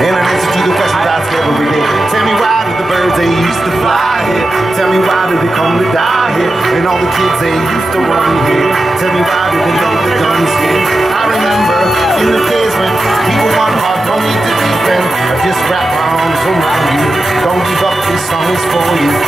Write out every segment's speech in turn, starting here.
And I answer to the questions I ask every day. Tell me why did the birds they used to fly here? Tell me why did they come to die here? And all the kids they used to run here. Tell me why did they know the guns here? I remember in the days when people want hard, don't need to defend. I just wrap my arms around you. Don't give up, this song is for you.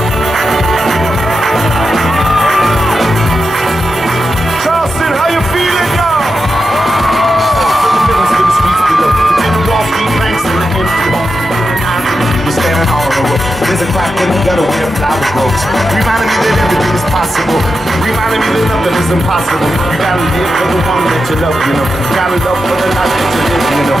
Over. A crack in the gutter where a flower grows. Reminding me that everything is possible. Reminding me that nothing is impossible. You gotta live for the one that you love, you know. You gotta love for the life that you live, you know.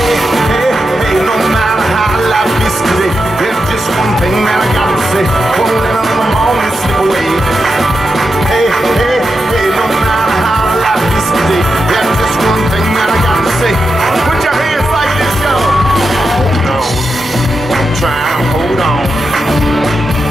Hey, hey, hey, no matter how life is today, there's just one thing that I gotta say. Hold on.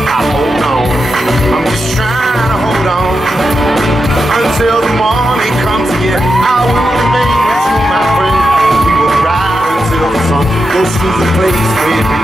I hold on, I'm just trying to hold on until the morning comes again. I will remain with you, my friend. We will ride until the sun goes to the place where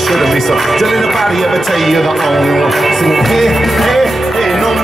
shouldn't be so. Don't anybody ever tell you you're the only one. Sing, hey, hey, hey, no